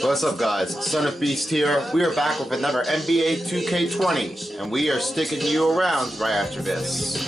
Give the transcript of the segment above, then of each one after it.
What's up guys, Son of Beast here. We are back with another NBA 2K20 and we are sticking you around right after this.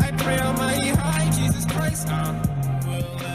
I pray on my high, Jesus Christ. Uh.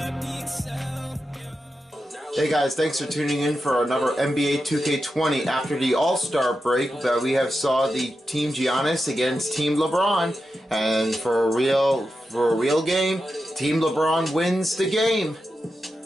Hey guys, thanks for tuning in for another NBA 2K20 after the All-Star break that we have saw the Team Giannis against Team LeBron. And for a real for a real game, Team LeBron wins the game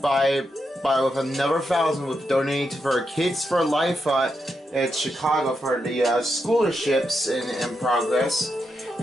by by with another thousand with donating for Kids for Life uh, at Chicago for the uh, scholarships in, in progress.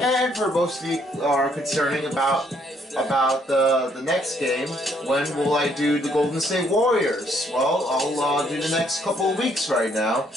And for most of you are concerning about about the, the next game. When will I do the Golden State Warriors? Well, I'll uh, do the next couple of weeks right now.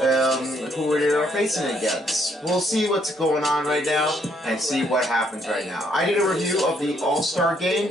Um, who they are facing against. We'll see what's going on right now and see what happens right now. I did a review of the All-Star game.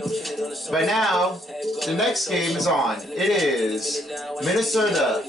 By now, the next game is on. It is Minnesota.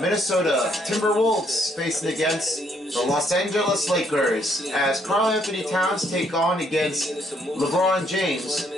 Minnesota Timberwolves facing against the Los Angeles Lakers as Karl-Anthony Towns take on against LeBron James James.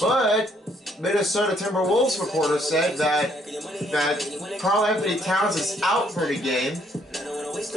But Minnesota Timberwolves reporter said that that Karl-Anthony Towns is out for the game.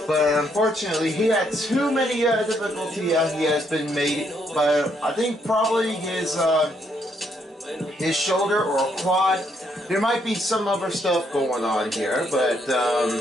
But unfortunately, he had too many uh, difficulty uh, he has been made. But I think probably his uh, his shoulder or quad. There might be some other stuff going on here, but um,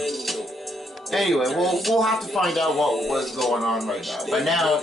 anyway, we'll we'll have to find out what was going on right now. But now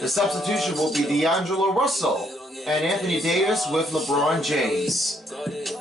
the substitution will be D'Angelo Russell and Anthony Davis with LeBron James.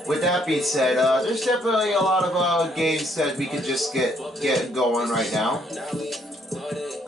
With that being said, uh, there's definitely a lot of uh, games that we could just get get going right now.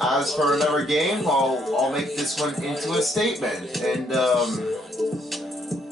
As for another game, I'll, I'll make this one into a statement. And um,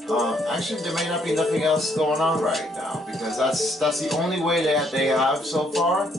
uh, actually, there may not be nothing else going on right now because that's that's the only way that they have so far.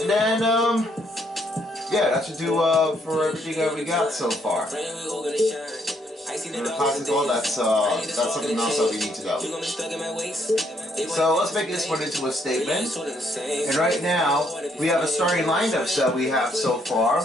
And then um, yeah, that should do uh, for everything that we got so far. For the classical, that's uh, that's something else that we need to know. So let's make this one into a statement. And right now, we have a starting lineup that we have so far.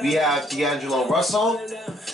We have D'Angelo Russell,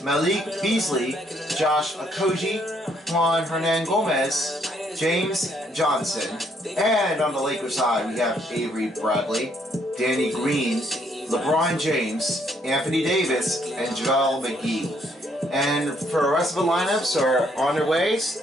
Malik Beasley, Josh Okogie, Juan Hernangomez, James Johnson, and on the Lakers side, we have Avery Bradley, Danny Green, LeBron James, Anthony Davis, and JaVale McGee. And for the rest of the lineups are on their ways.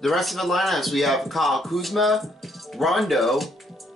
The rest of the lineups we have Kyle Kuzma, Rondo,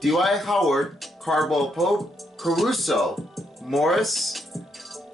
Dwight Howard, Caldwell Pope, Caruso, Morris,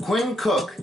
Quinn Cook,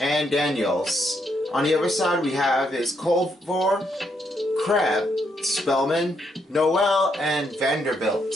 and Daniels. On the other side we have is Culver, Crabbe, Spellman, Noel, and Vanderbilt.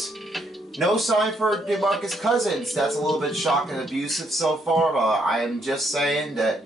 No sign for DeMarcus Cousins. That's a little bit shocking and abusive so far, but I am just saying that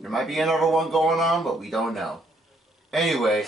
there might be another one going on, but we don't know. Anyway,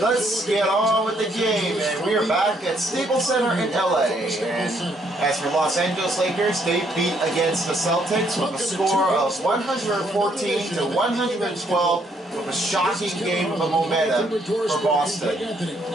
let's get on with the game, and we are back at Staples Center in LA. And as for Los Angeles Lakers, they beat against the Celtics with a score of 114 to 112 with a shocking game of momentum for Boston.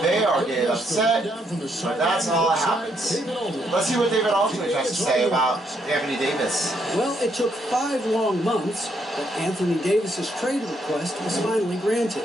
They are getting upset, but that's all that happens. Let's see what David Aldridge has to say about Anthony Davis. Well, it took five long months, but Anthony Davis's trade request was finally granted.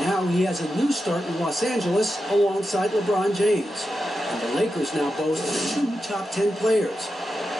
Now he has a new start in Los Angeles alongside LeBron James. And the Lakers now boast two top 10 players.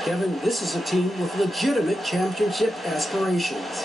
Kevin, this is a team with legitimate championship aspirations.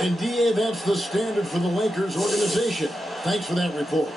And DA, that's the standard for the Lakers organization. Thanks for that report.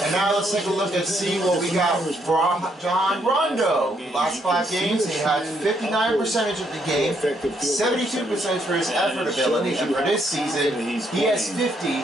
And now let's take a look and see what we got from John Rondo. Last five games, he had 59 percentage of the game, 72 percent for his effort ability, and for this season, he has 50,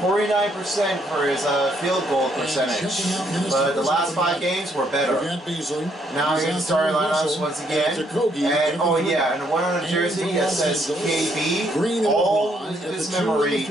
49 percent for his uh, field goal percentage. But the last five games were better. Now here's the starting lineups once again. And oh yeah, and the one on the jersey that says KB, all his memory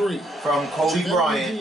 from Kobe Bryant,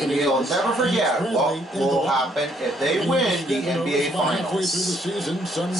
and he'll never forget at what will happen if they win the NBA Finals.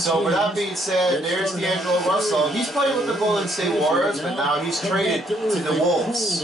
So with that being said, there's D'Angelo Russell. He's playing with the Golden State Warriors, but now he's traded to the Wolves.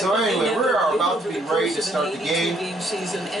So anyway, we are about to be ready to start the game.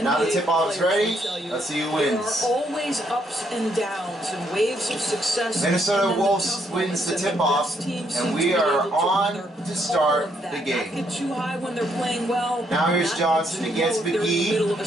Now the tip-off is ready. Let's see who wins. There are always ups and downs and waves of success. Minnesota Wolves wins the tip-off, and we are on to start the game. Get too high when they're playing well. Now here's Johnson against McGee. Middle of.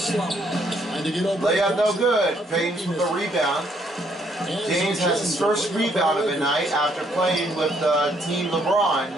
Layup no good. James with a rebound. James has his first rebound of the night after playing with uh, Team LeBron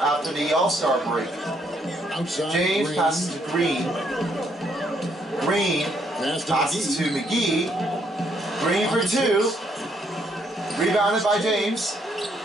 after the All-Star break. James passes to Green. Green passes to McGee. Green for two. Rebounded by James.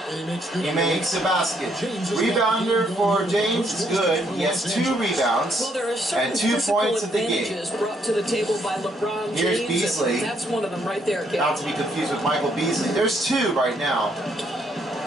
He makes a basket. Rebounder for James good. He has two rebounds Well, there are certain and two points of the game. brought to the table by LeBron Here's Beasley. That's one of them right there, kid. Not to be confused with Michael Beasley. There's two right now.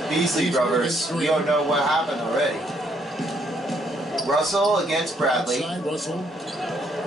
Beasley brothers. We don't know what happened already. Russell against Bradley. Outside Russell.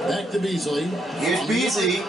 Back to Beasley. Here's Beasley.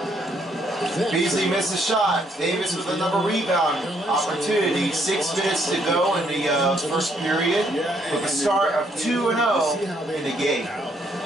Beasley missed a shot. Davis with another rebound opportunity. Six minutes to go in the uh, first period with a start of 2 and 0 in the game.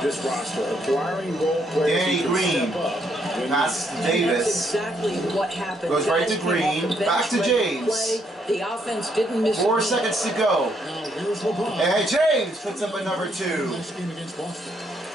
This roster acquiring role players Danny Green step passes to that's Davis. exactly what happened. Goes right to Green, back to James. The offense didn't miss. Four seconds to go. Now here's And James puts up a number two. Nice game against Boston.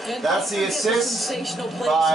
And That's the assist by he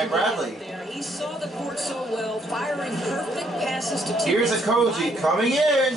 made Bradley. He saw the court so well, firing perfect passes to. Here's Okogie coming in.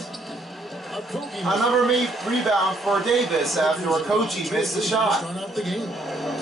Another rebound for Davis after Okogie missed the shot.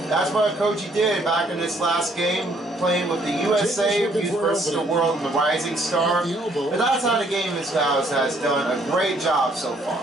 That's what Koji did back in this last game, playing with the USA versus the World and the Rising Star. But that's how the game is house has done a great job so far.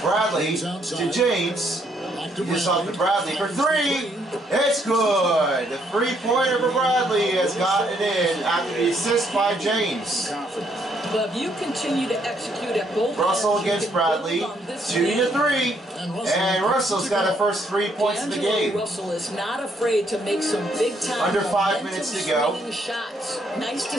Bradley to James. Back to Gives off to Bradley. Bradley for three. It's good. The three-pointer for Bradley has gotten in after the assist by James. confident. But if you continue to execute at both Russell against Bradley, on this shooting lead. a three. And Russell's got the first three points of the game. Russell is not afraid to make some big time Under five minutes to go. shots. Nice to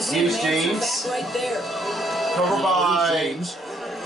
see Here's James. back right there. Covered by James.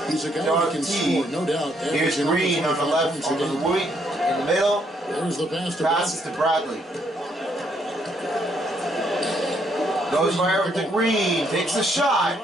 He's a guy John who can score, no doubt. Here's Green on the left, points a on the wing, in the middle. There's the pass to Passes to Bradley. Goes right over to Green. Takes a shot.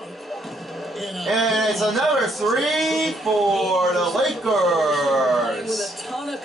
And it's another three for the Lakers.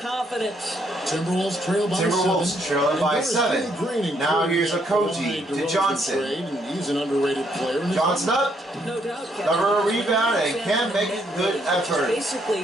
With a ton of confidence. Timberwolves trail by Timberwolves seven. trailing by seven. Lee Green Now included here's a that Koji to Johnson. trade, and he's an underrated player. Johnson up. No doubt. Cover a rebound and can't make a good effort. Basically,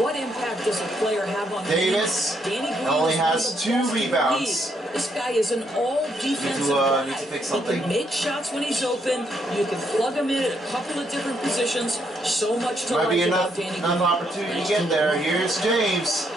what impact does a player have on the Davis team? Danny Green only has one of the two best in the rebounds. This guy is an all defensive uh, guy. need to fix He can make shots when he's open. You can plug him in at a couple of different positions. So much to Might like be about enough, Danny enough Green. opportunity to get there. Here's James.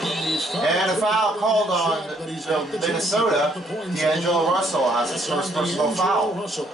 And he's fouled. And a foul called on But he's the got the chance to Minnesota. put the points D'Angelo. Russell has his That's first personal foul. Russell.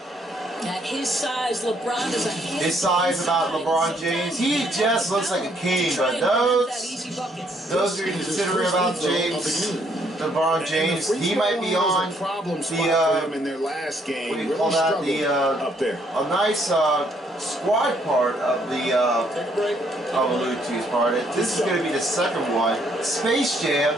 At his size, LeBron is a handful His size about. LeBron James. He just looks like a king, but those those are considering about James, LeBron James. He might be on problem the, uh, for in their last game. what do you Really call that? The, uh, up there. a nice uh, squad part of the uh, a break. I'll allude part. This is going to be the second one. Space Jam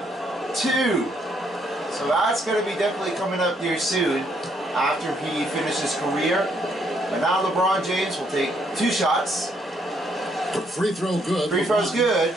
2. So that's going to be definitely coming up here soon after he finishes his career. But now LeBron James will take two shots. Free throw good. Free throw's good.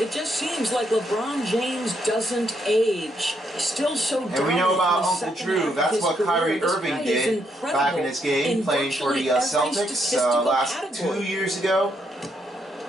It just seems like LeBron James doesn't age. He's still so And we know about Uncle Drew. That's what. Kyrie Irving did back in his game, in playing for the uh, Celtics uh, last category. two years ago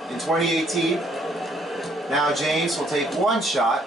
in 2018. Now James will take one shot.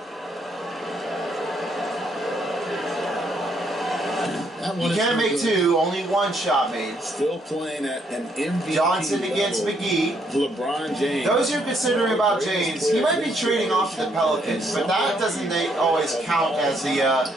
That one He is can't make good. two, only one shot made. Still playing at an MVP Johnson against. McGee. LeBron James. Those who are considering about James, he might be trading off to the Pelicans, but that doesn't they always count as the uh,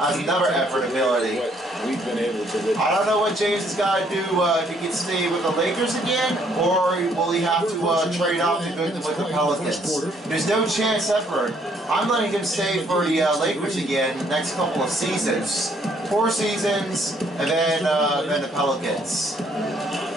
as another effort ability. we've been able to. I don't know what James has got to do uh, if he can stay with the Lakers again, or will he have to uh, trade off to go with the Pelicans. There's no chance ever. I'm letting him stay for the uh, Lakers again next couple of seasons, four seasons, and then uh, then the Pelicans.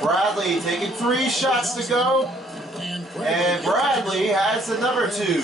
Bradley taking three shots to go, and Bradley has the number two.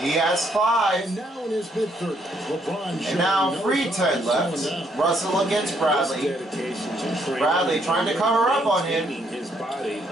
He has five. And now in his mid 30s, And now free no 10 left. Russell against Bradley. Dedication to training Bradley trying to cover up on him. maintaining His body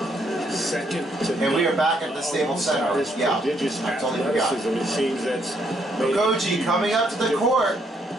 second And we are back at the Staples Center. Yeah, I totally forgot. It seems that's Koji coming up to the court,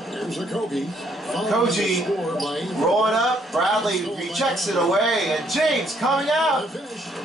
Here's a Kobe. Koji rolling up. Bradley rejects it away, and James coming out.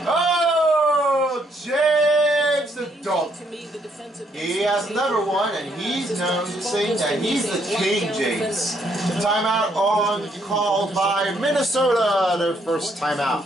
Oh, James the defensive He has another one, and he's known to saying that he's the king, James. The timeout on called by Minnesota, their first timeout.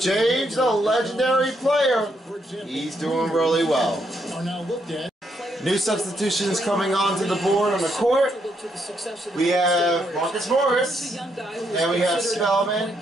James, the legendary player, he's doing really well. Are now looked at. New substitutions coming onto the board on the court. We have Marcus Morris, and we have Spellman,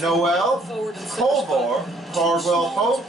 Noel, Culver, Cardwell Pope,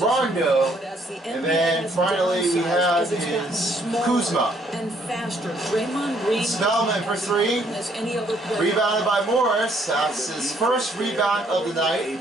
Rondo, and then finally we have is Kuzma. And faster. Draymond Green. Spellman for three. As any other player. Rebounded by Morris. That's his first rebound of the night.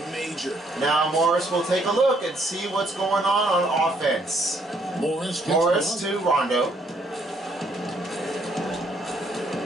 Now Morris will take a look and see what's going on on offense. Morris. Morris to Rondo.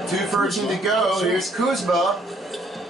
2.13 to go. Here's Kuzma.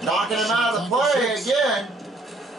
Knocking him out of the play again.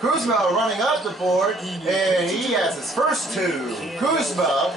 Kuzma running up the board, and he has his first two. Kuzma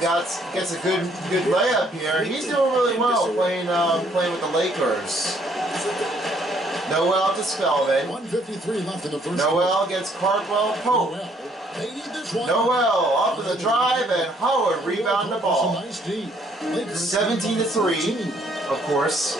gets, gets a good good layup here. He's doing really well playing um, playing with the Lakers. Noel to Spellman. 153 left in the first. Noel gets Cardwell Pope. Noel. They need this one. Noel up in the drive, and Howard rebound the ball. with a Nice D. Lakers 17 to 3, of course.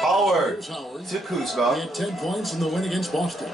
Howard to He Kuzma. had 10 points in the win against Boston.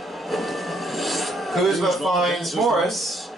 Kuzma finds Morris.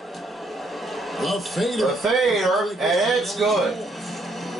The fader. The fader, and it's good.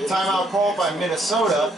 Timeout called by Minnesota.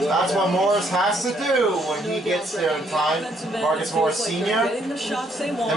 That's what Morris has to do when he gets there in time. Marcus Morris Sr. It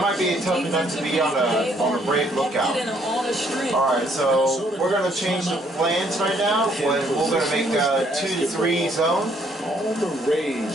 might be tough enough to be on a- on a brave lookout. Alright, so we're going to change the plans right now. We're going to make a 2 to 3 zone. All the rage.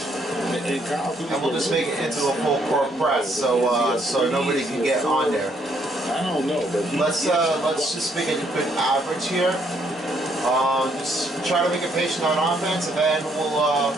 And, and Kyle Kuzma And we'll just make it into a full court press so uh, so nobody can get on there. I don't know, but Let's uh, let's just make it a good average here. Um, just try to make it patient on offense, and then we'll uh,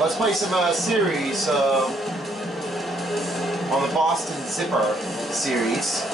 let's play some uh, series uh, on the Boston Zipper series,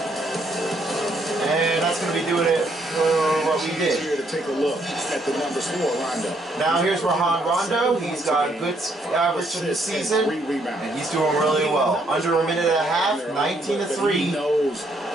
and that's gonna be doing it for what we did. Here to take a look at the numbers for Rondo. Now here's Rajon Rondo. He's got a good average of the season, and he's doing really well. Under a minute and a half, 19 to three.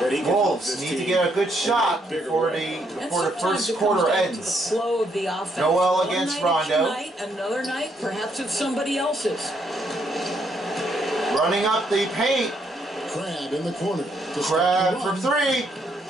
Wolves need to get a good shot before the before the first quarter ends. flow of the offense. Noel One against night Rondo. Night, another night, perhaps it's somebody else's. Running up the paint, Crabbe in the corner. Crabbe for three.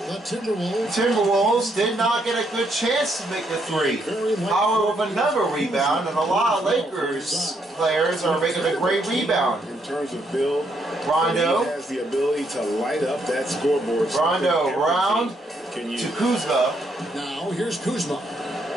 The Timberwolves. Timberwolves did not get a good chance to make the three. Howard with another rebound, and a lot of Lakers players are making a great rebound. In terms of build, Rondo. he has the ability to light up that scoreboard. Rondo Every round team Can use. to Kuzma. Now here's Kuzma.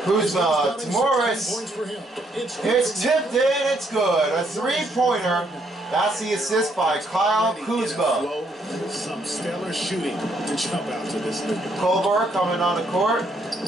Kuzma to Morris. Points for him. It's, It's tipped in, it's good. A three-pointer. That's the assist by Kyle Kuzma. Some stellar shooting to jump out to this league. Culver coming on the court.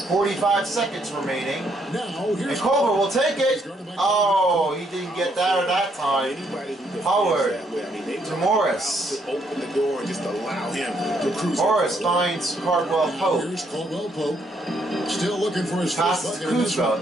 45 seconds remaining. Now And Culver will take it. Oh, he didn't get that at that time. Howard that way, I mean, they to Morris. open the door and just allow him to cruise. Morris finds Cardwell Pope. Here's Caldwell Pope. Still looking for his first Passes to bucket Kuzma.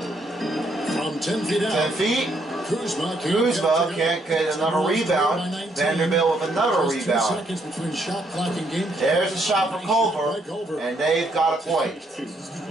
From 10 feet out. 10 feet. Kuzma can't Kuzma get can't get another rebound. trail by 19. Vanderbilt with another rebound. shot clock and game clock. There's a shot for Nice shot by Culver, Culver. and they've got a point.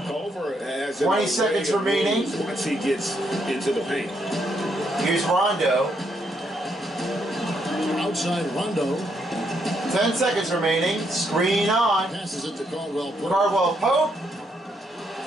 Culver has 20 seconds remaining. Once he gets into the paint. Here's Rondo. Outside Rondo 10 seconds remaining. Screen on. passes it to Caldwell Pope. Cardwell Pope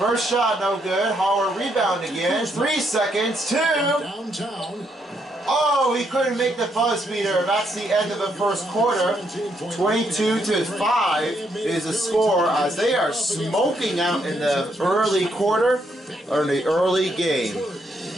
First shot, no good. Howard rebound again. Three seconds. Two. Downtown. Oh, he couldn't make the buzz beater. That's the end of the first quarter. 22 to 5 is the score as they are smoking out in the early quarter or in the early game.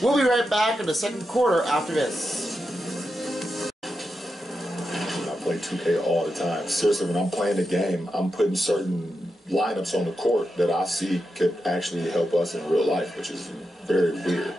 We'll be right back in the second quarter after this. I play 2K all the time. Seriously, when I'm playing the game, I'm putting certain lineups on the court that I see could actually help us in real life, which is very weird.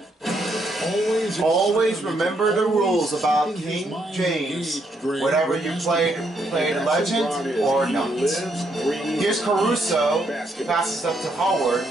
Always, Always remember the rules about King James, whatever you played played Legend or not. Here's Caruso, passes up to Howard.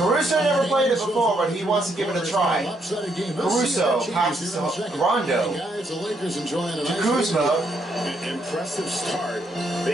Caruso never played it before, but he wants to give it a try. Caruso passes to Rondo. To Kuzma. Impressive start.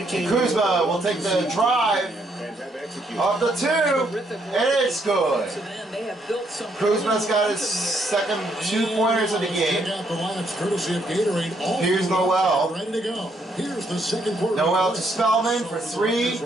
Kuzma will take the drive of the two, and it's good. Kuzma's got his second two pointers of the game. Here's Noel. Noel to Spellman for three.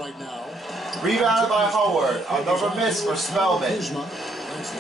Rebounded by Howard. Another miss for Spellman.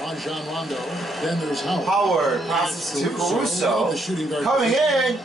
Rajon Rondo. Then there's Howard. Howard passes to Caruso. Coming in,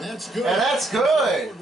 That's good. and that's good.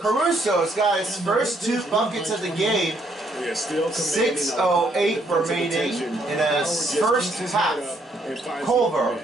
Caruso's got his first two buckets of the game. We are still commanding 6:08 a lot remaining in a first half. Culver.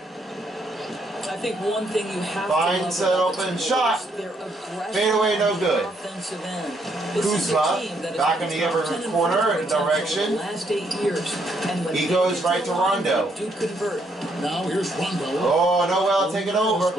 The I think one thing you have Finds to love an about the open Timberwolves, shot. Their aggression Fadeaway, no good. Offensive end. This is a Kuzma, team that has back in the top other corner in direction. Last eight years, and He goes right to Rondo. they Do convert. Now here's Rondo. Oh, Noel taking over.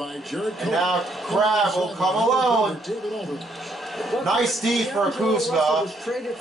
And now Crabbe will come alone. David Nice D for Kuzma.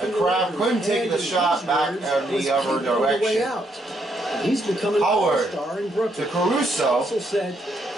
And Crabbe couldn't take the shot back in the other direction. He's becoming an Howard all-star in To Brooklyn. Caruso.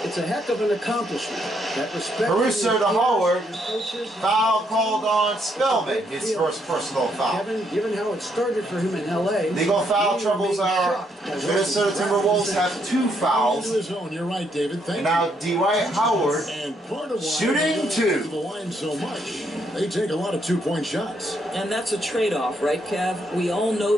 Also said, it's a heck of an accomplishment. That respect Caruso from to your Howard. peers, your coaches, Foul called on Spellman, his first personal foul. Kevin, given how it started for him in LA, Legal foul troubles are Minnesota Timberwolves have two fouls. Into his own. You're right, David. Thank And now Dwight Howard And part of why Shooting two. the line so much, they take a lot of two-point shots. And that's a trade-off, right, Kev? We all know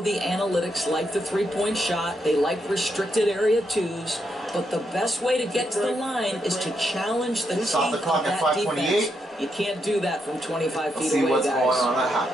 the analytics like the three-point shot. They like restricted area twos. But the best way to get to the line is to challenge the Stop the clock of at that 5:28. defense. You can't do that from 25 feet Let's see away, what's guys. going on.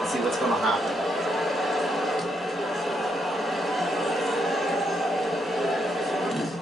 Let's see what's going to happen.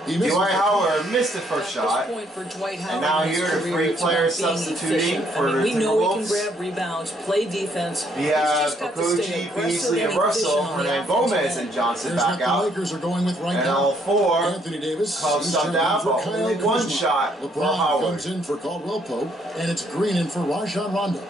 He misses Dwight Howard missed the first shot. this point for Dwight Howard now in his here the career, three it's about players substituting efficient. for I mean, the we know he can grab rebounds, play defense. We He's have just got to stay Okogie, aggressive Beasley, and and Russell, efficient on Hernan Gomez, and Johnson There's back what the out. Lakers are going with right And now. all four Anthony Davis. Pope subbed out, for but Kyle only one Kuzma. shot for LeBron Howard. comes in for Caldwell Pope, and it's Green in for Rajon Rondo.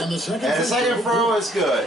And the second, And the second throw is good.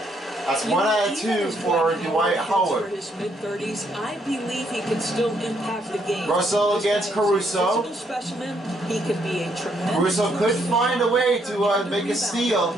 That's one out of two for Dwight Howard. His mid 30s, I believe he can still impact the game. Russell against Caruso. specimen. He could be a tremendous. Caruso could find a way to uh, make a steal.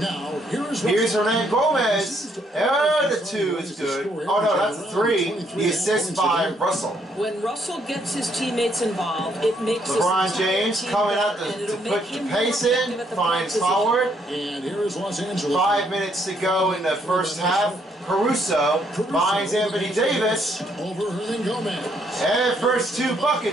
Now, here's Here's Hernan Gomez. And oh, the two is good. Oh no, that's a three. The assist by Russell. When Russell gets his teammates involved, it makes his LeBron entire James coming better, out to, it'll to put the pace in. the Finds position. Howard. And here is Los Angeles. Five minutes to go in the first half. Caruso finds Anthony Davis. Over Hernan Gomez. And first two bucket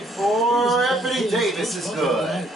for Anthony Davis is good.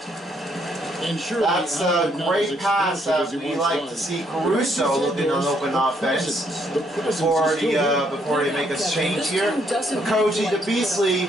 And surely That's a Howard not as great pass explosive as that we like to see Caruso looking on open offense before the uh, before they make us change here. Koji to Beasley.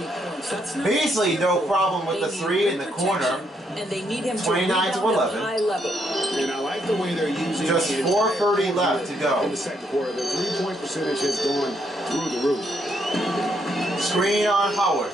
Beasley, no problem with the three in the corner. And they need him 29 to rebound 11. at high level. And I like the way they're using Just 4:30 left to go. In the second quarter, the three-point percentage has gone through the roof. Screen on Howard.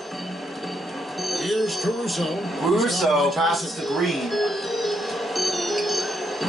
Here's Caruso. Caruso passes to Green.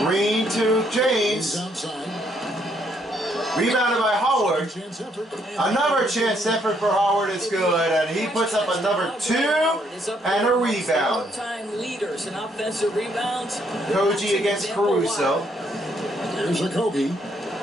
Green to He's James. Rebounded by Howard. Another chance effort for Howard is good, and he puts up another two and a rebound. Time leaders in offensive rebounds. Koji against Caruso. Here's a Kobe.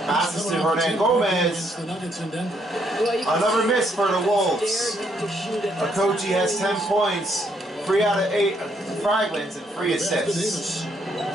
Passes to Hernan Gomez. Another miss for the Wolves. Okogie has 10 points, 3 out of 8 fragments, and 3 assists.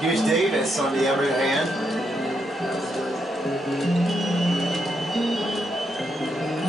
Hughes Davis, on the other hand.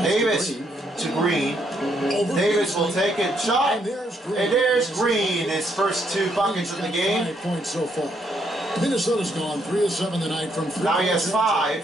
Davis to Green. Davis will take it, shot, and there's Green, his first two buckets of the game. points so far. Minnesota's gone three of seven tonight from three. Now he has five.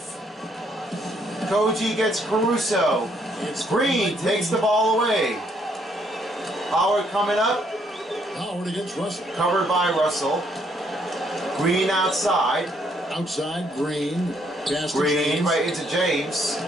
Koji gets Caruso. It's Green takes the ball away. Howard coming up, Howard against Russell. covered by Russell. Green outside. Outside, Green. Green James. right into James.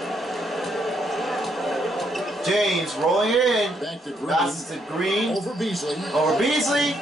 James rolling it in. Back to Green. Passes to Green. Over Beasley. Over Beasley.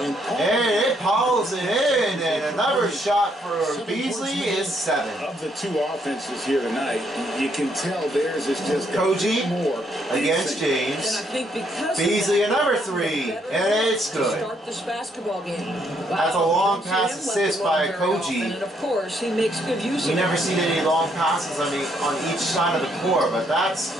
And And it piles it in. And another shot for Beasley is seven. Of the two offenses here tonight, you can tell theirs is just Koji more Against instinct. And I James. think because Beasley that, another three, and it's good. Start this basketball game. That's a long we don't see pass assist by Koji. often, And of course, he makes good use We of never it. seen any long passes on the on each side of the court, but that's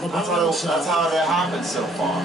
that's how it, that's how it happened so far.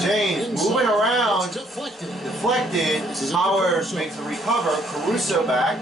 James Inside. moving around, It's deflected. deflected. Howard makes a recover. Caruso back.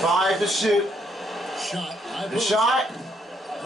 Five to shoot. Shot. The shot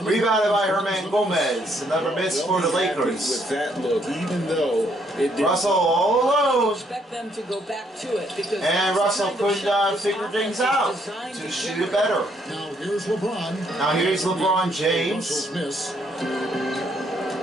rebounded by Hernangomez. Another miss for the They'll be happy Lakers. With that look, even though it did Russell all alone. expect them to go back to it because And Russell the kind of couldn't uh, figure things out to to shoot it better. Now here's LeBron. Now here's LeBron James. miss.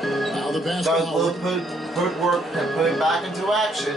Now the pass to Doug will Howard. put, put work and put it back into action.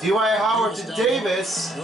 D.Y. Howard to Davis.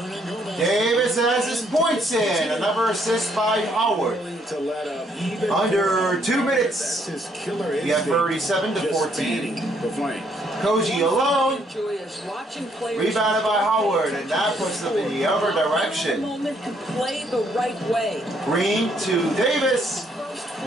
Davis has his points in. Another assist by Howard. willing to let up even Under two minutes. his killer You got instinct. 37 to Just 14. The flame. Koji alone. Enjoy is watching players Rebounded by Howard, and that puts them in the other direction. Moment and play the right way. Green to Davis.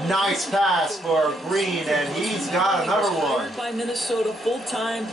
Nice pass for Green, and he's got another one. hired by Minnesota full time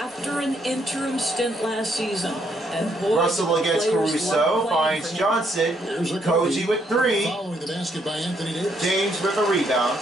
after an interim stint last season. And boy, Russell against Caruso finds. Johnson. Here's Koji with three. Following the basket by Anthony Davis. James with a rebound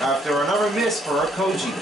after another miss for Okogie.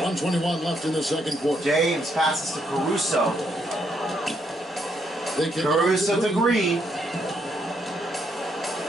121 left in the second quarter. James passes to Caruso. They kick it Caruso out to Green.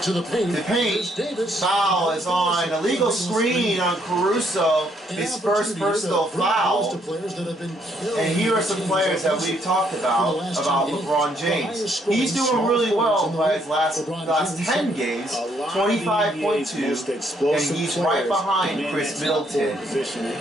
To the paint. The paint. Davis. Foul is on. Illegal screen on Caruso. His first personal to bring close foul. to players that have been And here are some players that we've talked about about LeBron James. He's doing really well by his last last 10 games, A lot of the 25.2, NBA's most and he's right behind Khris that top Middleton.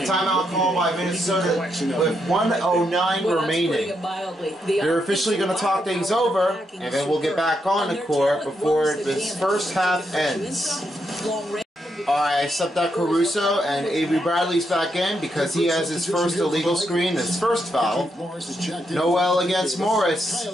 Timeout call by Minnesota with them. 109 Well, remaining. They're officially going to talk things over, and then we'll get back on the court before this first half They can shoot ends. I subbed out Caruso, and Avery Bradley's back in because he has his first illegal screen, his first foul. Noel against Morris.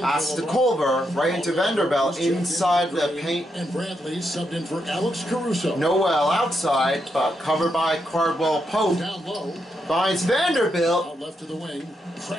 Pass to Culver, right into Vanderbilt, inside the paint. And Bradley subbed in for Alex Caruso. Noel outside, but covered by Cardwell Pope. Finds Vanderbilt.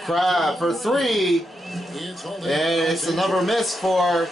Crabbe for three, and it's another miss for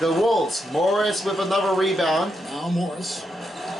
the Wolves. Morris with another rebound. Now Morris.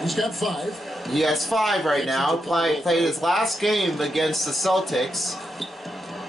He's got five. He has five right now. Play, played his last game against the Celtics.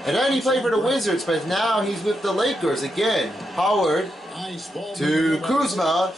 And then he played for the Wizards, but now he's with the Lakers again. Howard Nice ball. to Kuzma.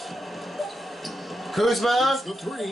Kuzma,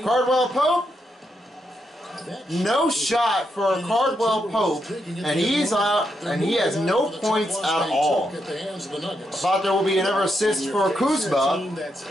Cardwell Pope. No shot for Cardwell Pope, and he's out, and he has no points at all. Nuggets. Thought there will be another assist for Kuzma,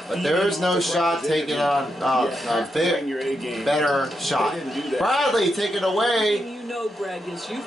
but there is no shot taken on uh, a bit better shot. Bradley taken away,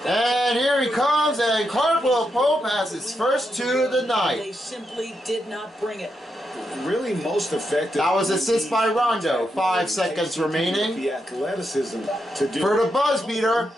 and here he comes, and Cardwell Pope has his first two of the night. They simply did not bring it. Really most effective. That was assist by Rondo. Five seconds remaining The athleticism to do for the buzz beater,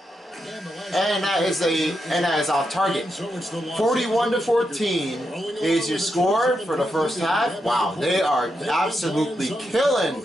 and that is a and that is off target. 41 to 14 is your score for the first half. Wow, they are absolutely killing.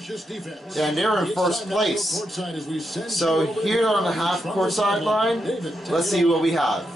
And they're in first place. So here on the half court sideline, let's see what we have.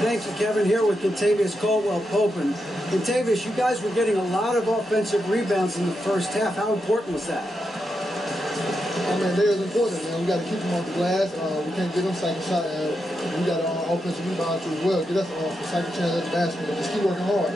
Thank you, Kevin. Here with Kentavious Caldwell Pope. And Kentavious, you guys were getting a lot of offensive rebounds in the first half. How important was that? I mean, they is important, man. We got to keep them off the glass. Uh, we can't get them second shot, and we got uh, offensive rebounds as well. Get us uh, a second chance at the basket. Just keep working hard.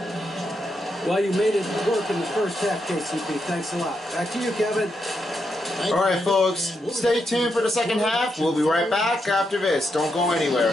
Well, you made it work in the first half, KCP. Thanks a lot. Back to you, Kevin. Thank All you, right, Mike. folks. And we'll be Stay tuned for the second half. We'll be right back after this. Don't go anywhere.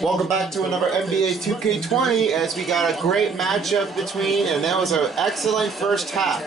Welcome back to another NBA 2K20 as we got a great matchup between, and that was an excellent first half.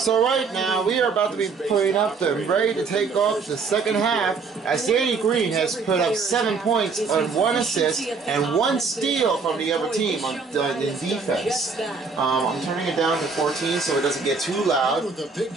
So right now we are about to be putting up the ready to take off the second half as Danny Green has put up seven points on one assist and one steal from the other team on in defense. Um, I'm turning it down to 14 so it doesn't get too loud,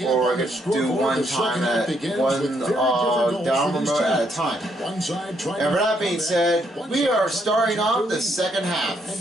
or I could do one time at one uh, down remote at a time. And for that being said, we are starting off the second half.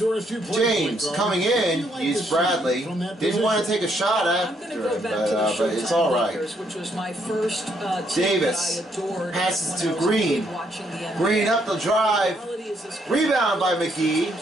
James coming in, used Bradley. Didn't want to take a shot I'm going to after go it, but, uh, but it's all right. Lakers, which was my first uh, Davis that I adored passes to Green. kid watching the NBA. Green up the drive. Reality is this Rebound by McGee.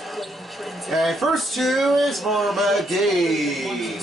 And first two is for McGee.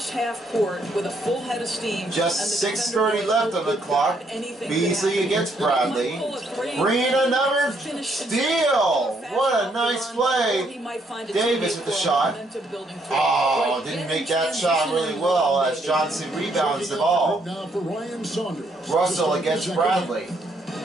Steph Curry cross half court with a full head of steam. Just and the 6.30 left on the clock. anything Beasley against Bradley. Michael Green- Green another steal. What a nice play. He might find a Davis teammate with the shot. momentum building through. Oh, didn't make that shot really well as. Johnson rebounds the ball. Now for Ryan Saunders. Russell against Bradley.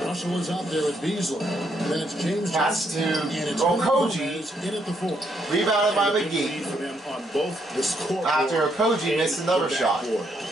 Russell out there at Beasley. Then it's James Pass to and it's Okogie. In at the four. Rebounded by And a big McGee. for them on both the scoreboard After Okogie missed another shot.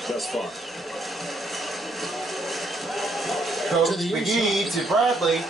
Thus far. Coach To the McGee to Bradley.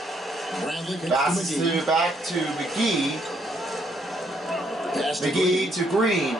Bradley Passes to McGee. to back to McGee. Pass to McGee to Green.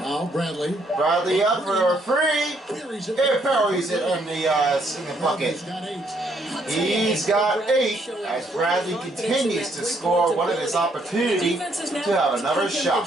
Now Bradley. Bradley up for a free. Parries it. It parries it in the uh, in the Bradley's bucket. got eight. He's got eight as Bradley continues to score one of his opportunity to have another shot.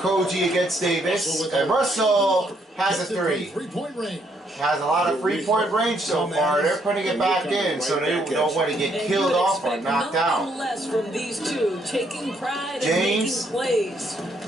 Koji against Davis, and Russell has a three. Three-point range. Has a lot of three point range so far. They're putting it back in so they don't want to get killed you would off or knocked nothing out. less from these two, taking pride James.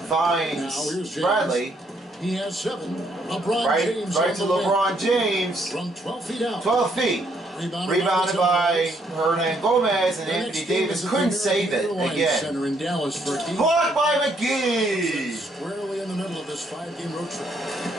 Finds Now here's James. Bradley He has seven. LeBron right, James right to. LeBron James. From 12 feet out. 12 feet. Rebounded, Rebounded by. Hernan Gomez and The Anthony Davis couldn't save it again. Center in Dallas for Blocked by McGee. squarely in the middle of this five-game road trip.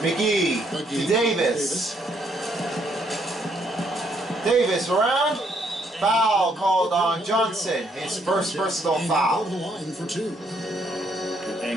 McGee McGee. to Davis. Davis around. Foul called on Johnson. His first personal foul.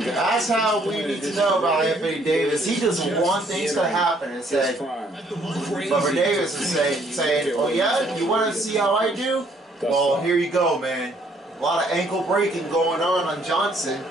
That's how we need to know about Anthony Davis. He just wants things to happen and say, for Davis is saying, saying, oh yeah, you want to see how I do? Well, here you go, man. A lot of ankle breaking going on on Johnson.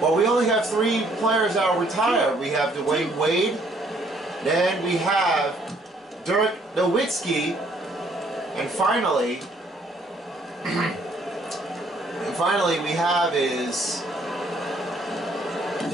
Well, we only have three players that are retired. We have Dwyane Wade, then we have Dirk Nowitzki, and finally, and finally we have is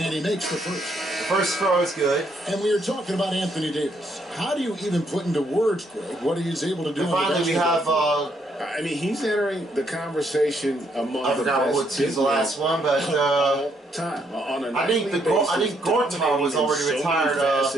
And he makes the first. the first throw is good. And we are talking about Anthony Davis. How do you even put into words, Greg, what he is able to do? And on the finally we have uh, I mean, he's entering the conversation among I the forgot best what's big his last one, but of uh, time. On a I think the nightly Go- I basis, think Gortat was already so retired, uh,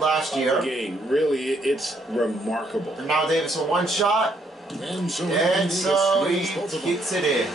last year. the game. Really, it's remarkable. And now Davis with one shot, And so, and so he nails both of them. gets it in.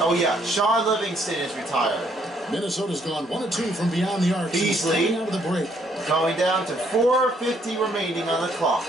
Oh yeah, Shaun Livingston is retired. Minnesota's gone one and two from beyond the arc. since Beasley. coming out of the break. Going down to 4.50 remaining on the clock.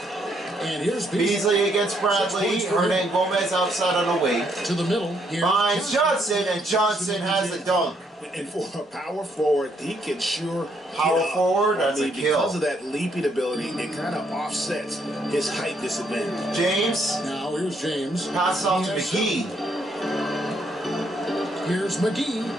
And here's Beasley, Beasley against Bradley. Hernan Gomez outside on the wing. to the middle. Here, Finds Johnson, and Johnson has the dunk. And for a power forward, he can sure Power get up. forward, I that's a kill. Because of that leaping ability, it kind of offsets his height disadvantage. James Now here's James. passes off to He has McGee. Here's McGee.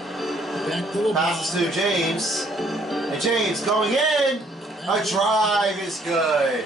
Passes to James. And James going in. A drive is good.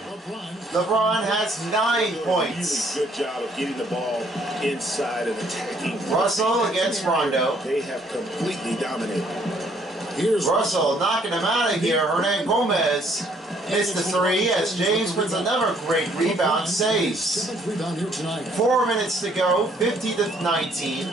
LeBron. Has nine points. Good job of getting the ball inside and attacking. Russell against Rondo. They have completely dominated. Here's Russell knocking him out of here. Hernan Gomez missed the three as James puts another great rebound saves. Seventh rebound here tonight. Four minutes to go, 50 to 19.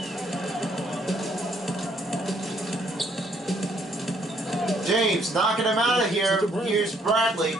James knocking him out of here. Here's Bradley.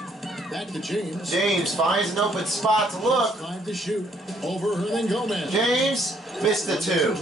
Back to James. James finds an open spot to look. Five to shoot. Over Hernan Gomez. James missed the two.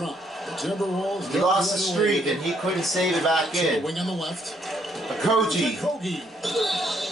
Timberwolves. He lost the streak and he couldn't save it back in. Wing on the left. Koji Kogi.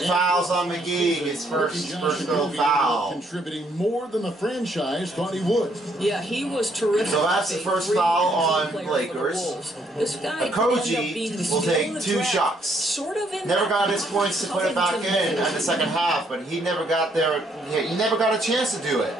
fouls on McGee, his first personal foul. Contributing more than the franchise thought he would. Yeah, he was terrific. So that's the first foul on player for the Lakers. Wolves. This guy Koji could end up being the will take two shots. Sort of in Never got his points to put it back in in the second half, but he never got there. He never got a chance to do it.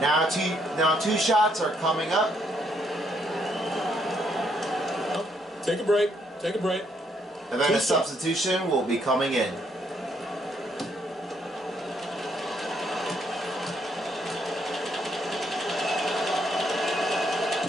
Now two, now two shots are coming up. Take a break. Take a break. And then a substitution will be coming in.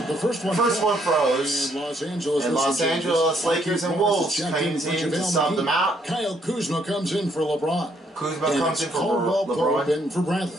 The first one. One froze. And Los Angeles. And Los. Angeles Lakers and Wolves came in to sub them out. Kyle Kuzma comes in for LeBron. Kuzma and comes in for Caldwell Pope LeBron. in for Bradley.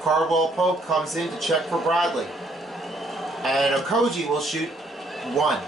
Caldwell Pope comes in to check for Bradley. And Okogie will shoot one.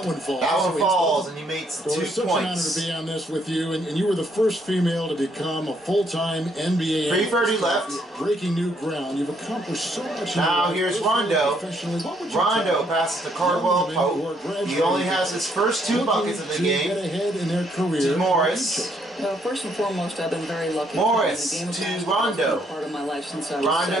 That one falls. That one falls, and he makes So two it's such an honor to be on this with you, and, and you were the first female to become a full-time NBA. 3:30 left. Breaking new ground. You've accomplished so much. Now here's Rondo. professionally. What would you Rondo passes to Caldwell young women who are Pope. He only has his first two buckets of the to Get ahead in their career. To Morris. Well, first and foremost, I've been very lucky. Morris The game of to Rondo. part of my life since I was Rondo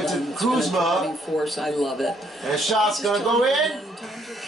to seven. It's been Kuzma. force. I love it. And the shot's gonna go in.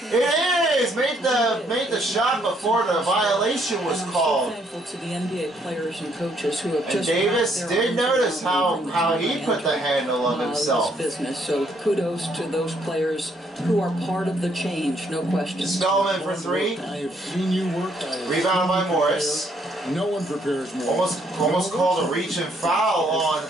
It is! Made the made the shot before the violation was And I'm called. so thankful to the NBA players and coaches who have And just Davis wrapped their did notice how how he put the handle of uh, himself. Business. So kudos to those players who are part of the change, no question. Spellman for three. I have seen you work. Rebound by Morris. No one prepares more. Almost almost called a reach and foul on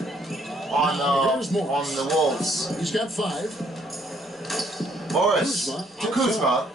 on uh, on the Wolves. He's got five. Morris to Kuzma.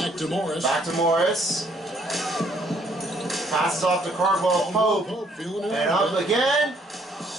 Back to Morris. Back to Morris. Passes off to Caldwell Pope. Pope And up again.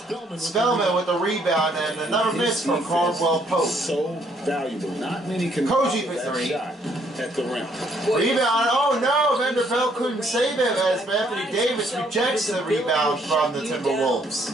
Spellman with Spellman with the rebound and another miss from Caldwell Pope. So valuable. Not many can Koji follow for that three. shot at the rim. Rebound. Oh no, Vanderbilt couldn't save it as Anthony Davis rejects the rebound from the Timberwolves.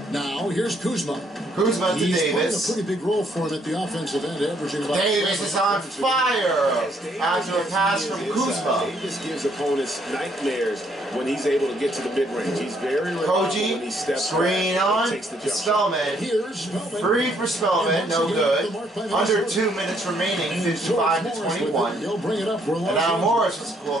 Now here's Kuzma. Kuzma to He's playing a pretty big role for him at the offensive end, averaging about. Davis is on points a game. fire after a pass from Kuzma. Davis gives opponents nightmares when he's able to get to the mid-range. He's very reliable when he Koji, steps screen on, and takes the jump. Spellman. Here's Spellman. Three for Spellman, no good. Under two minutes remaining, 55 George to Morris with it. 21. He'll bring it up for And now Morris will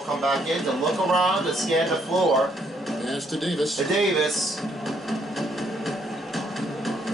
come back in to look around, to scan the floor. Pass to Davis. To Davis.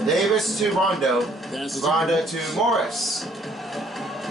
Davis to Rondo. Passes Rondo to Morris.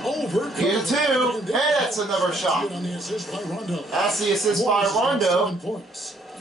Over. Here's a two. And that's another shot. On the assist by Rondo. That's the assist by Rondo.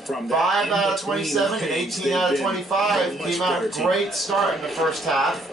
From that 5 out of in-between 27 and 18 out of 25. Came out a great start in the first half.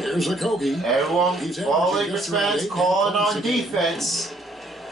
Here's a Kogi. Everyone, He's all averaging Lakers fans calling on defense.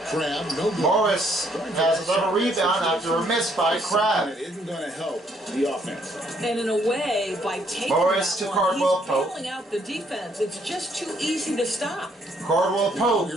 Crabbe. No good. Morris has another rebound after a miss by Crabbe. It isn't going to help the offense. And in a way, by taking Morris that to one, Caldwell he's Pope. bailing out the defense. It's just too easy to stop. Caldwell Pope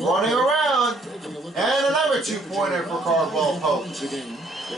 running around. Taking a look And another two-pointer for Caldwell Pope. Points a game.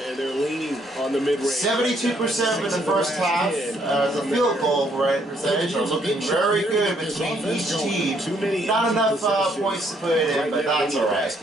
And they're leaning on the mid-range. 72% in the first half. Uh, the field goal rate percentage are looking very good between each team. Too many Not enough uh, points to put it in, but now, they that's alright.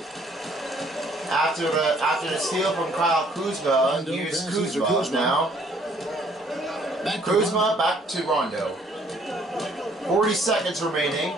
After the after the steal from Kyle Kuzma, here's passes to Kuzma Kuzma. now. Back to Kuzma back to Rondo. 40 seconds remaining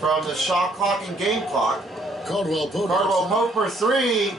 from the shot clock and game clock. Caldwell Pope. Caldwell Pope for three.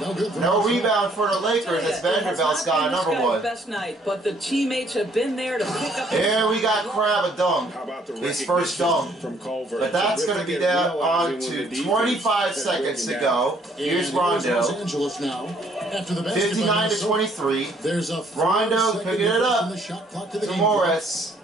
No good. for No rebound for the Lakers as Vanderbilt's got a another one. Best night, but the teammates have been there to pick up. Here we got Crabbe a dunk. How His first dunk. from Culver? But that's going to be down on to 25 seconds to go. Here's And Los Rondo. Angeles now. After the 59 to 23 There's a Rondo four-second picking it up in the shot to the Morris.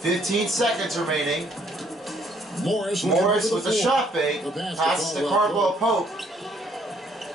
15 seconds remaining. clock. Morris, Morris with a shot fake. Pass Passes to Caldwell Cardwell Pope.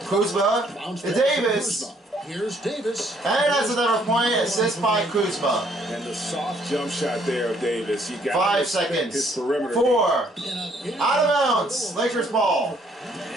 Kuzma to Davis. Here's Davis. And that's another point. Assist by Kuzma. And the soft jump shot there of Davis. You got Five His seconds. perimeter. Four. Out of bounds. Lakers ball.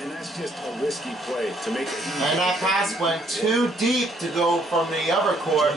And that's just a risky play to make it. And that pass went too deep to go from the other court.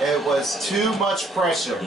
It was too much pressure.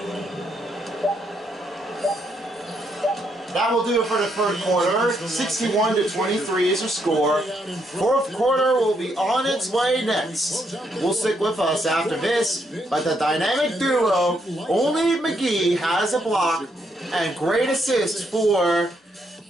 That will do it for the third quarter. 61 to 23 is the score. Fourth quarter will be on its way next. We'll stick with us after this, but the dynamic duo, only McGee has a block and great assist for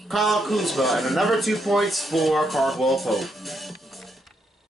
Kyle Kuzma and another two points for Caldwell Pope.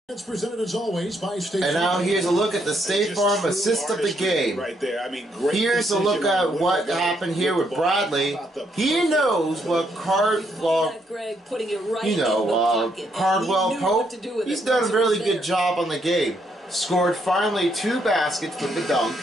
It's presented as always by State And now Farm. here's a look at the State Farm assist of the game. Right there. I mean, great Here's a look at what happened here with Bradley. He knows what Card well, Greg putting it right you know, in the uh, Caldwell Pope. do He's it done a really good job on the game. Scored finally two baskets with the dunk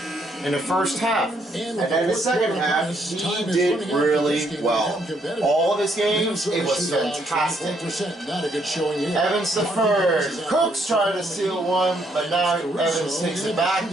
in the first half. And then the second half, he did really well. All of his games, it was fantastic. Not a good showing. Evans the third. Cooks tried to steal one, but now Evans takes it back.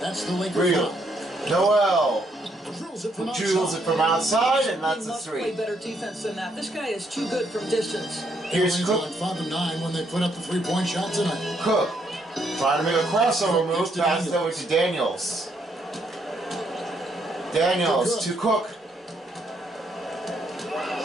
That's the Lakers. Real. Noel Drills it from drills it outside. from outside, and that's a must play three. better defense than that. This guy is too good from distance. Here's Lanes Cook. on five of nine when they put up the three-point shot tonight. Cook trying to make a crossover move, pass it over to Daniels. Daniels to Cook.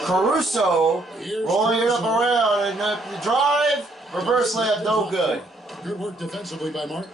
Caruso rolling it up around and uh, drive, reverse layup, no good. Good work defensively by Martin.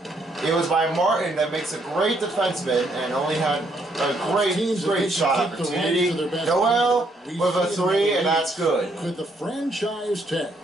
It was by Martin that makes a great defenseman and only had a great, great shot opportunity. Noel with a three, and that's good. Could the franchise tag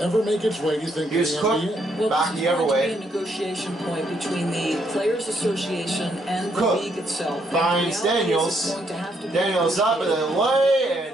ever make its way, do you think, to Here's the Cook. NBA? Well, Back the other going way. to be a negotiation point between the Players Association and the Cook league itself. Finds reality is Daniels. going to have to Daniels up and then lay, and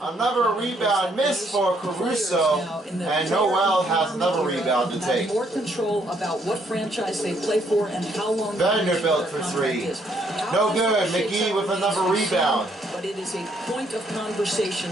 another rebound missed for Caruso, and Noel has another rebound to take. more control about what franchise they play for and how long Vanderbilt for contract three. No good. McGee with another to be seen, rebound. But it is a point of conversation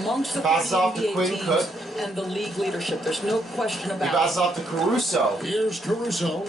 amongst the Pass off to NBA Quinn teams Cook. and the league leadership. There's no question He about passes it. off to Caruso, Here's Caruso.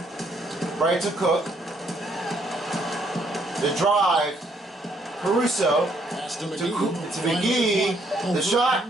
right to Cook. The drive, Caruso to to, McGee. Coo- to Final McGee. clock. The shot,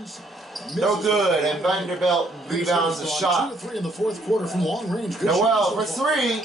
no good, and Vanderbilt rebounds the shot. three in the fourth quarter from long range. Noel for three.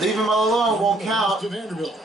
Leave him alone, won't count. Vanderbilt.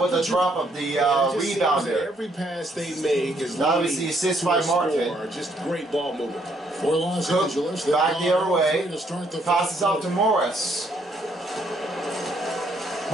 With a drop of the uh, rebounder. Every pass they make is Obviously assist by. Martin. Just great ball movement. For Los Cook Angeles, back the other way. three to start the Passes off to. Morris.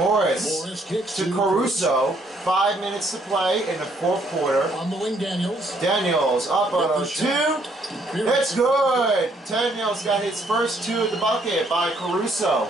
Morris to Caruso. Five minutes to play in the fourth quarter. On the wing, Daniels. Daniels up on a shot. two. It's good. Daniels got his first two at the bucket by Caruso.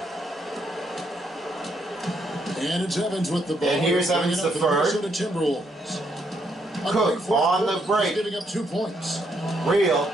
And it's Evans with the ball. And here's Evans the the third. Minnesota Timberwolves. Cook on the break. Giving up two points. Real.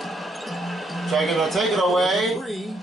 Trying to take it away.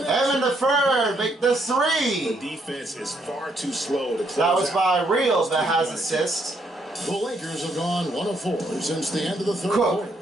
Evan the third, make the The three. defense is far too slow to close That was by Real that has assist. The Lakers have gone one of four since the end of the third Cook. quarter.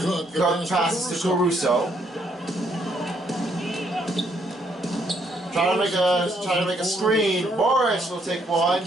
Cook, the Cook passes to Caruso. Trying to make a trying to make a screen. Morris will take one.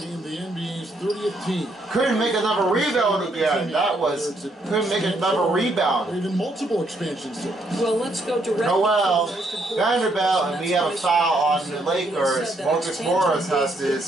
Became the NBA's 30th team. Couldn't make another rebound again. That was couldn't make another Or rebound. even multiple expansions to. Well, let's go directly Noel, to the most important Vanderbilt, and we have a Royce foul on the Lakers. said that Marcus Morris has this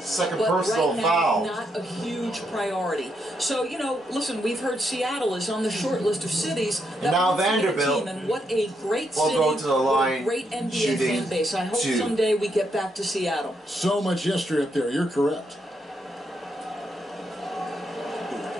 second personal right now, foul. Not a huge priority. So you know, listen, we've heard Seattle is on the short list of cities. That And now wants to get a Vanderbilt team, and what a great will city! go to the line great NBA shooting fan base. I hope two. someday we get back to Seattle. So much history up there. You're correct.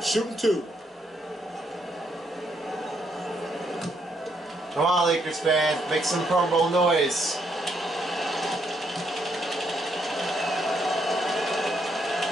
Shooting two. Come on, Lakers fans, make some purple noise.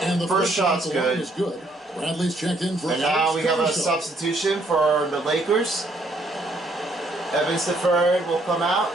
And the First shot shot's good. is good. Bradley's checked in for And now we have a Caruso. substitution for the Lakers. Evans the third will come out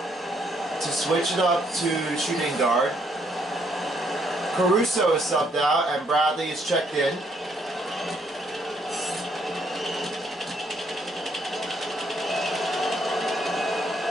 to switch it up to shooting guard. Caruso is subbed out and Bradley is checked in.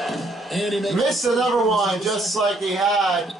And he makes Missed another one just like he had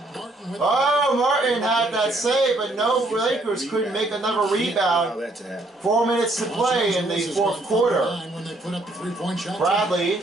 Oh, Martin had that save, but no Lakers couldn't make another rebound. that to happen. Four minutes to play in the fourth quarter. When they put up the three-point shot. Bradley,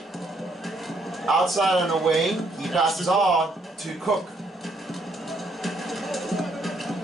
outside on the wing, he passes on to Cook.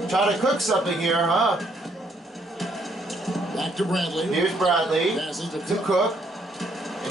Try to cook something here, huh? Back to Bradley. Here's Bradley to Cook.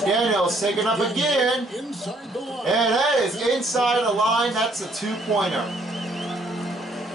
Cook. And Daniels taken up again. Inside the line. And that is inside the line. That's a two-pointer.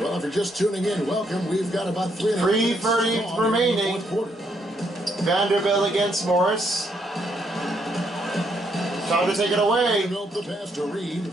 Well, if you're just tuning in, welcome. We've got about three and a half Three minutes thirty gone in the remaining. Vanderbilt against Morris. Time to take it away. The pass to Reed.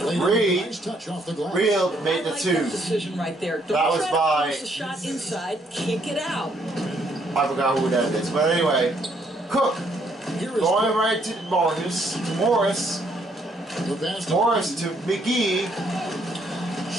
Later, Reed. Nice touch off the glass. Real made the I like that two. decision right there. Don't That was try by- the shot inside. Kick it out. I forgot who that is. But anyway, Cook Here is going Cook. right to Morris. To Morris. The pass to Morris to McGee.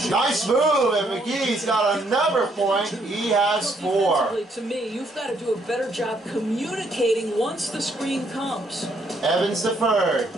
Nice move, and McGee's got another point. He has four. Defensively, to me, you've got to do a better job communicating once the screen comes. Evans the third.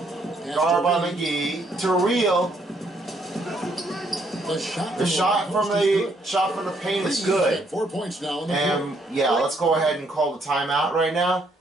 Pass Guard by McGee to Real. The shot The shot from the shot from the paint is good. Four points now And yeah, let's go ahead and call the timeout right now.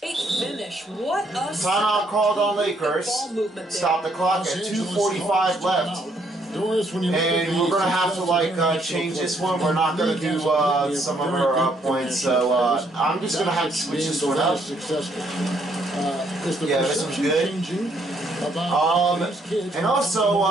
Great finish. What a Timeout called on Lakers. Ball movement there. Stop the clock Los at 2:45 left. timeout. Doris, when you look at And we're gonna have to like uh, change this one. We're not gonna the league has do uh, some of very our uh, points, so uh. I'm just gonna have to That's switch this being one up. successful. Uh, is the Yeah, this one's good. Um, kids and who also,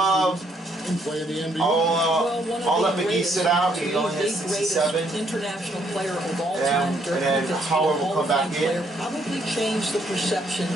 come um, play in the NBA? I'll Well, uh, one I'll let McGee sit out. He the only has greatest 67. international player of all time. and Dirk then Howard will come back Fame in. Probably change the perception.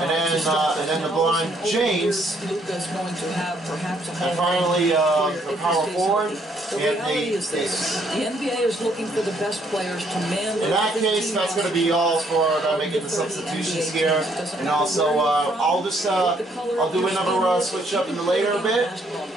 And then, uh, and then the blind James. the years, Luka's going to have perhaps a Hall And finally, uh, the power forward. The reality is this: Davis. the NBA is looking for the best players to man. In that 15 case, that's going to be all for uh, making the substitutions here. And also, uh, I'll just, uh, I'll do another uh, switch up in the later a bit.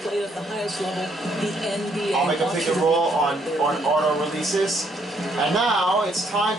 Played at the highest level, the NBA. I'll make a pick and roll on, on auto releases. And now it's time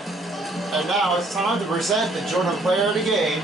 and now it's time to present the Jordan player of the game.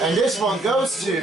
And this one goes to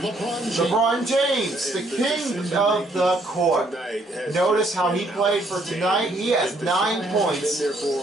LeBron James. The king of the court. Notice how he played for tonight. He has nine points,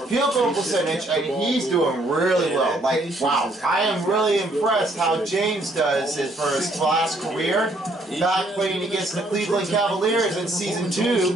field goal percentage, and he's doing really well. Like, wow, I am really impressed how James does his last career. Back playing against the Cleveland Cavaliers in season two.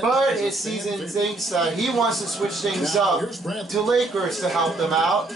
But his season thinks uh, he wants to switch things up to Lakers to help them out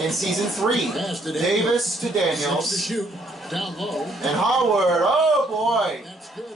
in season three. Davis to Six to Daniels shoot. Down low. and Howard. Oh boy!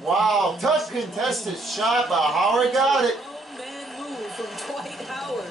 Wow, tough contested shot, but Howard got it. Own man move from Dwight Howard.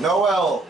Noel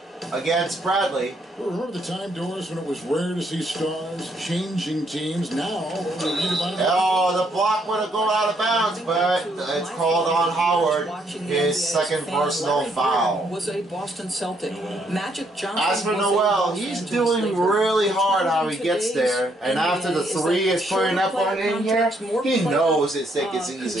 against Bradley. Remember the time, Doris, when it was rare to see stars changing teams? Now, we read about it. Oh, the block would have gone out of bounds, but it's called on Howard. His second personal foul. Was a Boston Celtic. Magic Johnson. As for Noel, he's doing really hard how he gets there. And after the NBA is three that is putting up on player in here, he knows they think it's uh, easy.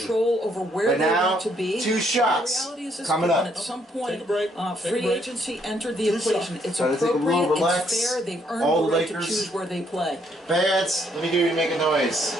Control over where But they now, want to be. two shots The reality is this, coming up. At some point, Take a break. Uh, Take a free agency entered the equation. It's Try to take a appropriate. Little relax. It's fair. They've earned All the the right to Lakers. choose where they play. Fans, let me hear you make a noise.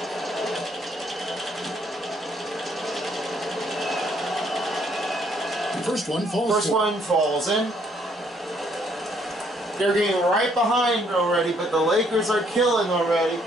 First one falls. First for- one falls in. They're getting right behind already, but the Lakers are killing already.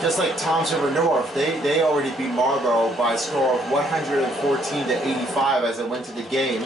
Just like Tom's River North, they, they already beat Marlboro by a score of 114 to 85 as it went to the game.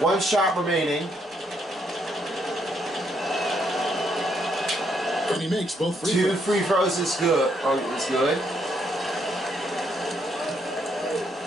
One shot remaining. And he makes both free Two free throws is good. Oh, is good.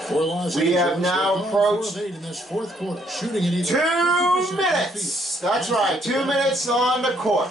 For Los We have now four approached in this fourth quarter, shooting at Two 50% from the minutes. That's right. Two minutes on the court.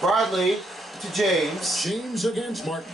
Bradley to James. James against Martin.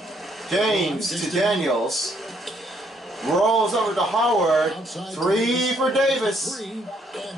James to Daniels. Rolls over to Howard. Three for Davis.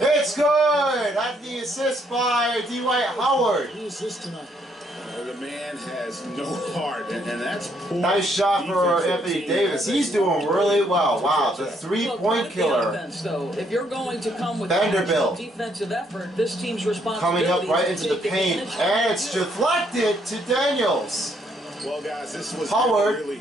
It's good. That's the assist by Dwight Howard. three assists. Uh, the man has no heart, and, and that's poor Nice shot for defense Anthony Davis. He's doing really well. Wow, the three-point killer offense, though. If you're going to come with Vanderbilt. actual defensive effort, this team's response coming up right into the paint, and it's deflected to Daniels. Well, guys, this was Howard, really.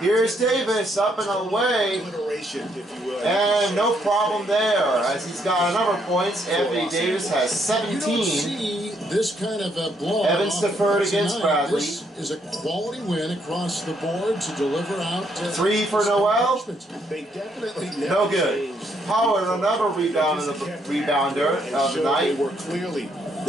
Here's Davis up and away, Alliteration, if you will. and no problem there as he's got a number of points. Anthony Davis has You don't 17. see this kind of a blow. Evans deferred against Bradley. This is a quality win across the board to deliver out. uh, Three for Noel. They definitely never No good. changed. Howard, another rebound, Just kept rebounder and of the night. They were clearly the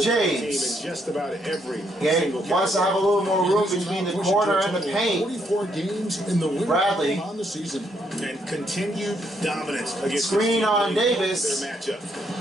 James. just about every Game single wants to have a little more room between the corner and the paint. 44 games in the winning Bradley. on the season. and continued dominance against Screen on Davis.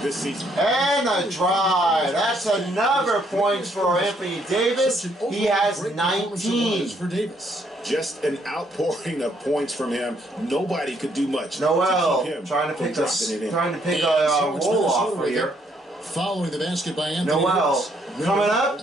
This season. And a drive. That's another point for Anthony Davis. He has overall great performance of the 19. For Davis. Just an outpouring of points from him. Nobody could do much. Noel to keep him trying to pick us, dropping it in. trying to pick a And uh, roll off here. Following the basket by Anthony Noel coming up,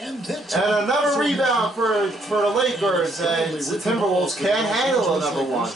And, and another rebound for for the Lakers, and the Timberwolves can't handle another one.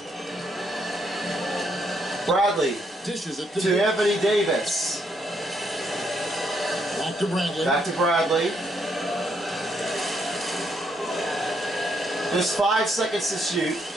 Bradley Dishes it to Anthony Davis. Back to Bradley. Back to Bradley. Just five seconds to shoot.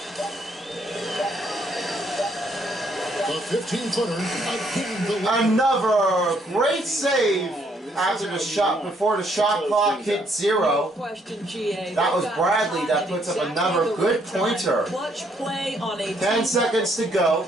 Another great save after the shot before the shot clock hit zero. That was Bradley that puts up another good pointer. Clutch play on a Ten seconds to go,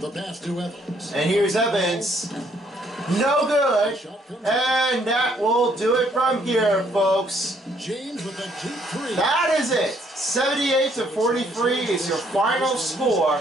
The pass to Evans. and here's Evans. No good. And that will do it from here, folks. James with a deep three. That is it. 78 to 43 is your final score.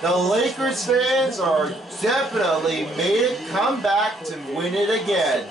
The Lakers fans are definitely made it come back to win it again.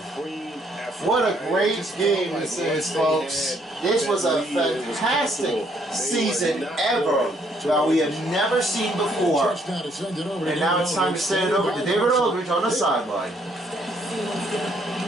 What a great game this is, folks. This was a fantastic season ever that we have never seen before. And now it's time to send it over to David Aldridge on the sideline.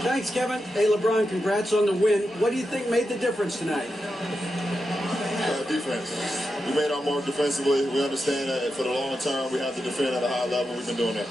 Thanks, Kevin. Hey, LeBron, congrats on the win. What do you think made the difference tonight? Uh, defense. We made our mark defensively. We understand that for the long term, we have to defend at a high level. We've been doing that.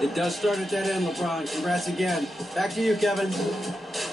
It does start at that end, LeBron. Congrats again. Back to you, Kevin.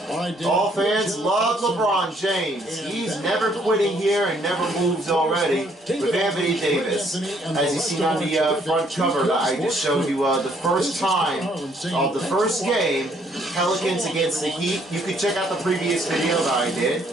All right, Dave. All fans love LeBron James. He's never quitting here and never moves already with Anthony Davis. As you see on the uh, front cover that I just showed you uh, the first time of the first game, Pelicans against the Heat. You can check out the previous video that I did.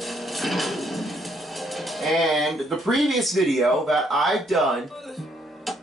And the previous video that I've done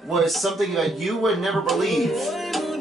was something that you would never believe.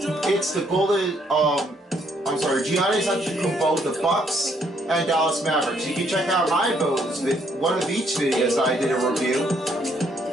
It's the Golden, um, I'm sorry, Giannis Antetokounmpo, the Bucks, and Dallas Mavericks. You can check out my votes with one of each videos I did a review.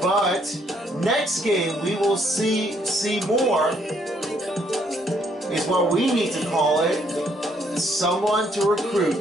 But next game we will see see more is what we need to call it. Someone to recruit.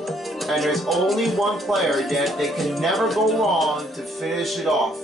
And there's only one player that they can never go wrong to finish it off.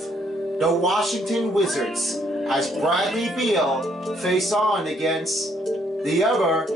The Washington Wizards, as Bradley Beal face on against the other,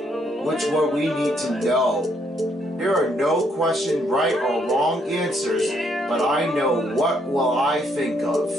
which what we need to know. There are no question right or wrong answers, but I know what will I think of.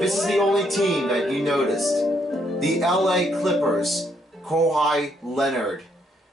This is the only team that you noticed. The LA Clippers, Kawhi Leonard.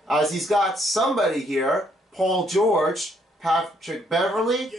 As he's got somebody here, Paul George, Patrick Beverley,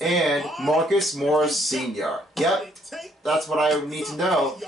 and Marcus Morris Sr. Yep, that's what I need to know.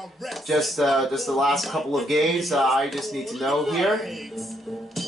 Just, uh, just the last couple of games, uh, I just need to know here.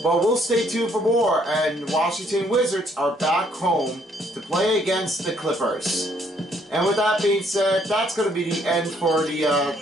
But we'll stay tuned for more. And Washington Wizards are back home to play against the Clippers. And with that being said, that's going to be the end for the uh,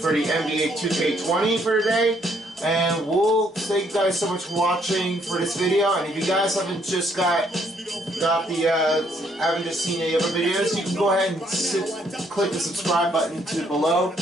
for the NBA 2K20 for today. And we'll thank you guys so much for watching for this video. And if you guys haven't just got got the uh, haven't just seen any other videos, you can go ahead and sit, click the subscribe button to below.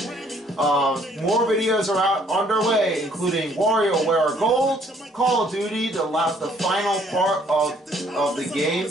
Um, more videos are out underway, including WarioWare Gold, Call of Duty, the last, the final part of of the game,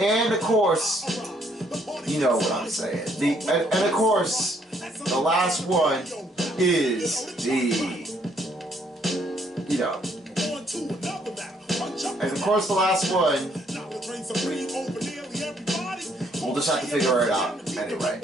and of course, you know what I'm saying. The and, and of course, the last one is the you know, and of course the last one just have to figure it out anyway.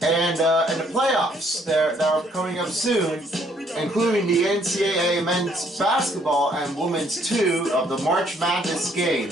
And uh, and the playoffs that are coming up soon, including the NCAA men's basketball and women's two of the March Madness game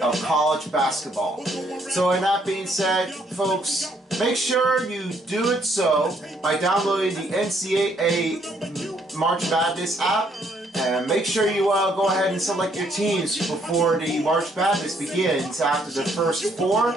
of college basketball. So, with that being said, folks, make sure you do it so by downloading the NCAA March Madness app. And make sure you uh, go ahead and select your teams before the March Madness begins after the first four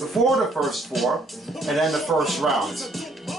before the first four, and then the first round.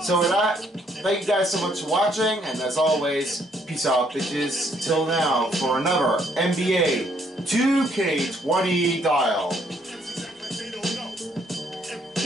So with that, thank you guys so much for watching, and as always, peace out, bitches. Till now, for another NBA 2K20 dial.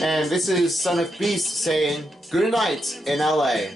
And this is Son of Beast saying good night in LA.